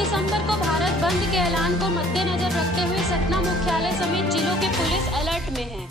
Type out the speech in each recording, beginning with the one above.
दिसंबर को भारत बंद के ऐलान को मद्देनजर रखते हुए सतना मुख्यालय समेत जिलों के पुलिस अलर्ट में है।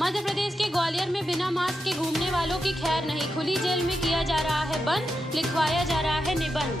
मध्य प्रदेश के ग्वालियर में बिना मास्क के घूमने वालों की खैर नहीं, खुली जेल में किया जा रहा है बंद, लिखवाया जा रहा है निबंध।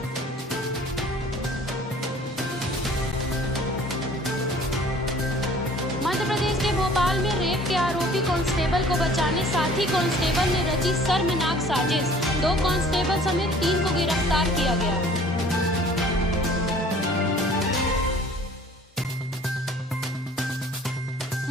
मध्य प्रदेश भोपाल में रेप के आरोपी कांस्टेबल को बचाने, साथी कांस्टेबल ने रची शर्मनाक साजिश। दो कांस्टेबल समेत तीन को गिरफ़्तार किया गया।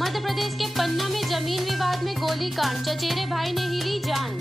मध्य प्रदेश के पन्ना में ज़मीन विवाद में गोलीकांड चचेरे भाई ने ही ली जान।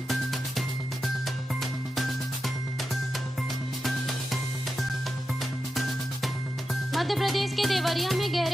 मध्य प्रदेश के देवरिया में गहरे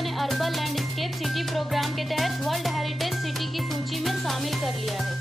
यूनेस्को ने अर्बन लैंडस्केप सिटी प्रोग्राम के तहत वर्ल्ड हेरिटेज सिटी की सूची में शामिल कर लिया है।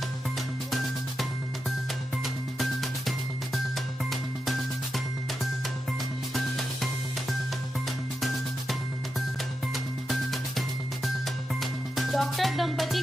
डॉक्टर दंपति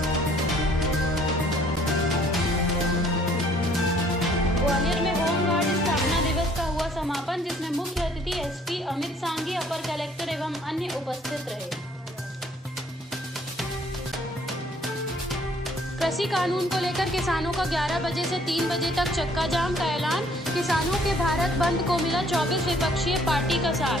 कृषि कानून को लेकर किसानों का 11 बजे से 3 बजे तक चक्का जाम का ऐलान। किसानों के भारत बंद को मिला 24 विपक्षीय पार्टी का साथ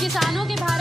किसानों के भारत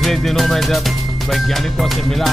पिछले दिनों में जब वैज्ञानिकों से मिला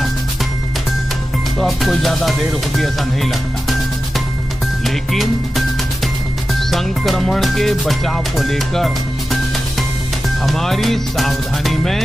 तो अब कोई ज़्यादा देर होगी ऐसा नहीं लगता। लेकिन संक्रमण के बचाव को लेकर हमारी सावधानी में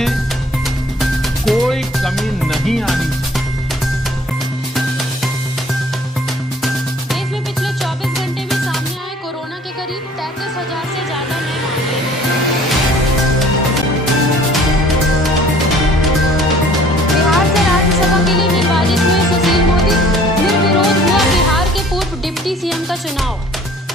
कोई कमी नहीं आनी चाहिए।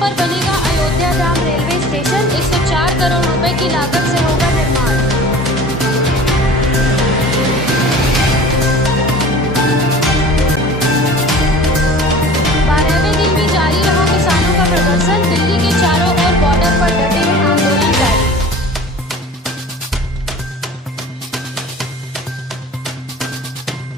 पर बनेगा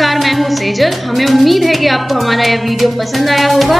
नमस्कार, मैं हूँ सेजल। हमें उम्मीद है कि आपको हमारा यह वीडियो पसंद आया होगा।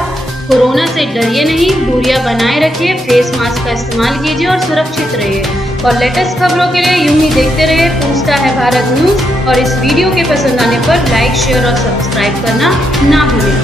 कोरोना से डरिए नहीं, दूरिया बनाए रखिए, फेस मास्क का इस्तेमाल कीजिए और सुरक्षित रहिए। और लेटेस्ट खबरों के लिए यूँ ही देखते रहिए, पूछता है भारत न्यूज़। और इस वीडियो के पसंद आने पर लाइक, शेयर और सब्सक्राइब करना ना भूलें